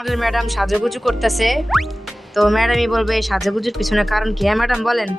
আমাদের ম্যাডাম সাজুগুজু করতেছে। তো ম্যাডামই বলবে এই সাজুগুজুর পিছনে কারণ কি? হ্যাঁ ম্যাডাম বলেন।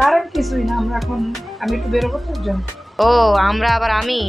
কারণ কিছুই না আমরা এখন আমি একটু বেরোবো তো একজন ও আমরা আবার আমি?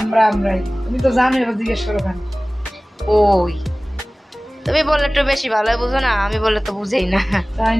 আমরা আমরাই। তুমি তো জানো এবার জিজ্ঞেস করো কেন। ওই। তুমি বললে একটু বেশি ভালো বুঝো না? আমি বললে তো বুঝেই না। তাই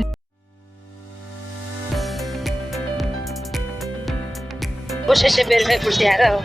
বসে সে বের হয়ে বসে আরও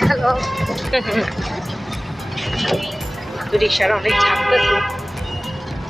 হ্যালো। রিক্সার অনেক ঝাঁকতেছে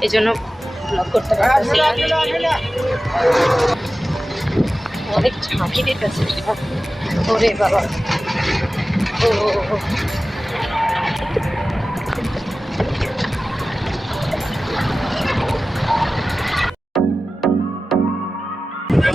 এই জন্য ব্লগ করতে পারছি অনেক ঝাঁকি দিতেছে ওরে বাবা।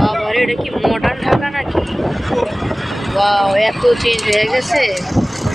ও এটা কি মডার্ন ঢাকা নাকি? এত চেঞ্জ হয়ে গেছে।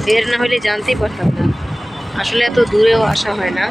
বের না হলে জানতেই পারতাম না। আসলে এত দূরেও আসা হয় না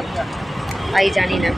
তাই জানি না।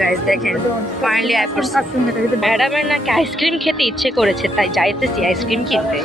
গাইস দেখেন ফাইনালি আই ম্যাডামের নাকি আইসক্রিম খেতে ইচ্ছে করেছে তাই যাইতেছি আইসক্রিম কিনতে।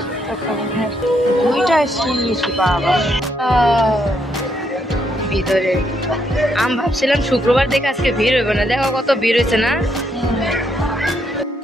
দুইটা আইসক্রিম নিয়েছি বাবা। ভিতরে। আমি ভাবছিলাম শুক্রবার দেখে আজকে ভিড় হবে না। দেখো কত ভিড় হয়েছে না?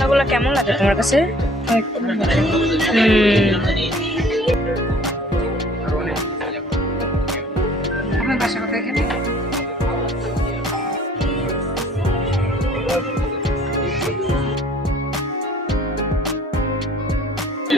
ওগুলো কেমন লাগে তোমার কাছে?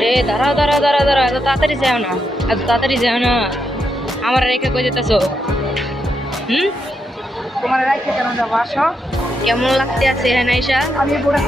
এ, দাঁড়াও দাঁড়াও দাঁড়াও দাঁড়াও, এত তাড়াতাড়ি যাও না, এত তাড়াতাড়ি যাও না। আমার রেখে কই যেতেছো? হুম? তোমার রাইখে কেন যাব? আসো। কেমন লাগতে আছে নাইসা আমি বুড়া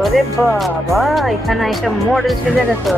ওরে বাবা এখানে এসে মডেল সেজে গেছো।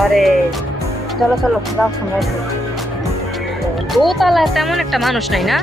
আরে চলো চলো যাও সময় আছে। দোতলায় তেমন একটা মানুষ নাই না?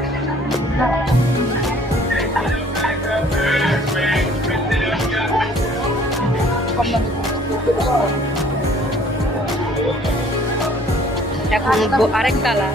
এখন আরেক তালা।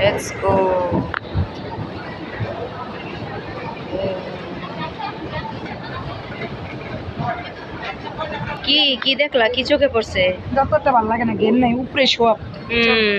Let's go. কি কি দেখলা কি চোখে পড়ছে যতটা ভালো লাগে না গেম নাই উপরে শোয়াব হুম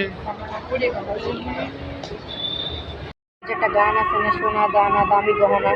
যেটা গান আছে না, সোনা দানা, দামি গহনা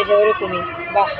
এটা ওরকমই, বাহ।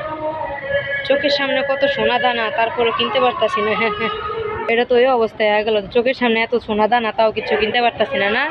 চোখের সামনে কত সোনা দানা তারপরে কিনতে পারতাছি না। এটা তো ওই অবস্থায় হয়ে গেল, চোখের সামনে এত সোনা দানা, তাও কিছু কিনতে পারতাছি না না?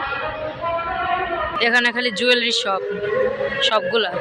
এখানে খালি জুয়েলারি শপ সবগুলা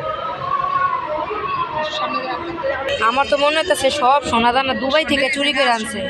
আমার তো মনে হচ্ছে সব সোনা দানা দুবাই থেকে চুরি করে আনছে।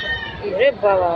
বাবা,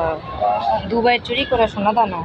দুবাই চুরি করা সোনা দানা।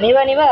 নিবা নিবা।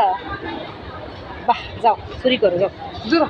বাহ যাও চুরি করো যাও. I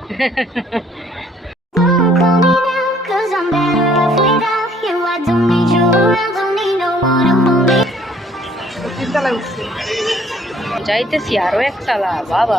যাইতেছি আরও একতলা বাবা.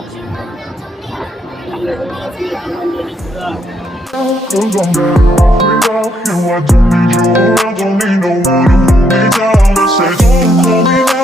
I don't need you around, don't need no one to hold me down. I say don't call me now,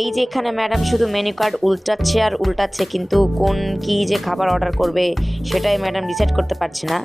এই যে এখানে ম্যাডাম শুধু মেনু কার্ড উল্টাচ্ছে আর উল্টাচ্ছে, কিন্তু কোন কি যে খাবার অর্ডার করবে সেটাই ম্যাডাম ডিসাইড করতে পারছে না।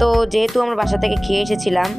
তো যেহেতু আমরা বাসা থেকে খেয়ে এসেছিলাম,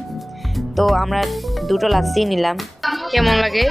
তো আমরা দুটো লাচ্ছি নিলাম। কেমন লাগে?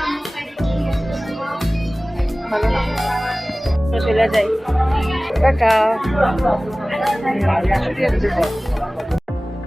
চলে যাই। টাটা।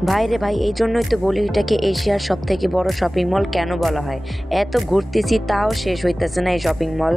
ভাই রে ভাই, এই জন্যই তো বলি এটাকে এশিয়ার সব থেকে বড় শপিং মল কেন বলা হয়? এত ঘুরতেছি, তাও শেষ হইতেছে না এই শপিং মল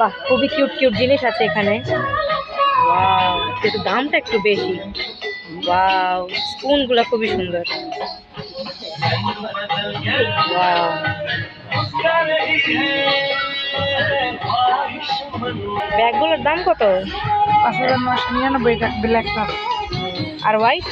বাহ, খুবই কিউট কিউট জিনিস আছে এখানে। দামটা একটু বেশি। ওয়াও স্পুনগুলো খুবই সুন্দর। ব্যাগগুলোর দাম কত? পাঁচ হাজার নশো নিরানব্বই টাকা ব্ল্যাকটা আর হোয়াইট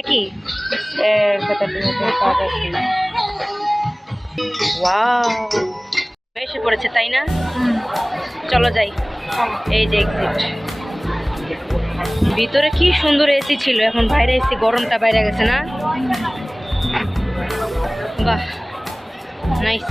একই এসে পড়েছে, তাই না? চলো যাই। এই যে এক্সিট ভিতরে কি সুন্দর এসি ছিল, এখন বাইরে এসি গরমটা বাইরে গেছে না? বাহ নাইস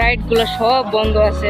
রাইডগুলো সব বন্ধ আছে।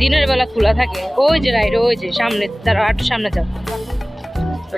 দিনের বেলা খোলা থাকে। ওই যে রাইড ওই যে সামনে, তারা একটু সামনে যাও।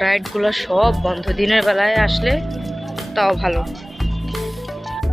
রাইডগুলো সব বন্ধ। দিনের বেলায় আসলে তাও ভালো।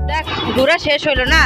দেখ, ঘোরা শেষ হইল না,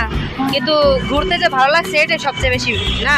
কিন্তু ঘুরতে যে ভালো লাগছে, এটাই সবচেয়ে বেশি না?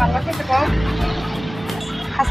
ভালো লাগছে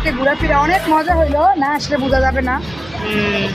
আজকে ঘোরাফেরা অনেক মজা হইল না আসলে বোঝা যাবে না। হুম,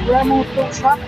ঘোরার মুহূর্ত সব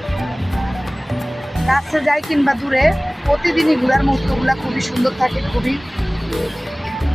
কাছে যাই কিংবা দূরে প্রতিদিনই ঘোরার মুহূর্তগুলো খুবই সুন্দর থাকে খুবই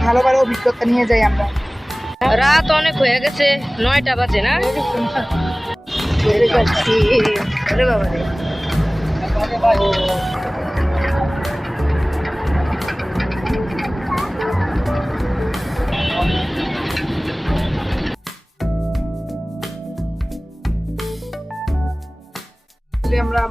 ভালো ভালো অভিজ্ঞতা নিয়ে যাই আমরা। রাত অনেক হয়ে গেছে নয়টা বাজে না? বাবা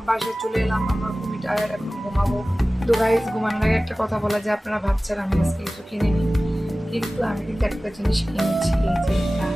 বাসায় চলে এলাম আমরা খুবই টায়ার্ড এখন ঘুমাবো। তো গাইজ ঘুমানোর আগে একটা কথা বলা যে আপনারা ভাবছেন আমি আজকে কিছু কিনিনি কিন্তু আমি কিন্তু একটা জিনিস কিনেছি এই যে এটা।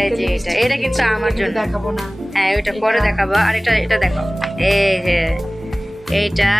এই যে এটা এটা কিন্তু আমার জন্য। দেখাবো না। হ্যাঁ পরে দেখাবো। আর এটা এটা দেখো। এই যে এইটা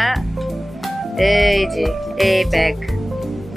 এই যে এই ব্যাগ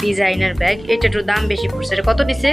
ডিজাইনার ব্যাগ এটা একটু দাম বেশি পড়ছে। এটা কত দিছে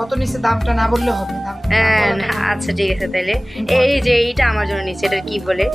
কত নিচে দামটা না বললে হবে হ্যাঁ আচ্ছা ঠিক আছে তাহলে এই যে এইটা আমার জন্য নিচ্ছে এটা কি বলে?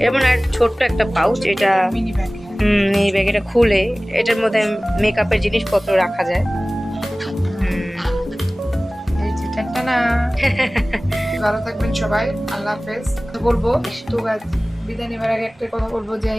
এমন আর ছোট্ট একটা পাউচ এটা মিনি ব্যাগ এই ব্যাগ এটা খুলে এটার মধ্যে মেকআপের জিনিসপত্র রাখা যায়। না। ভালো থাকবেন সবাই আল্লাহ হাফেজ। তো বলব তো বিদায় নেবার আগে একটা কথা বলব যে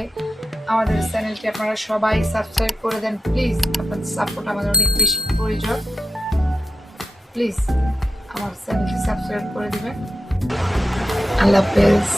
আমাদের চ্যানেলটি আপনারা সবাই সাবস্ক্রাইব করে দেন। প্লিজ আপনাদের সাপোর্ট আমাদের অনেক বেশি প্রয়োজন। প্লিজ আমার চ্যানেলটি সাবস্ক্রাইব করে দেবেন। আল্লাহ হাফেজ।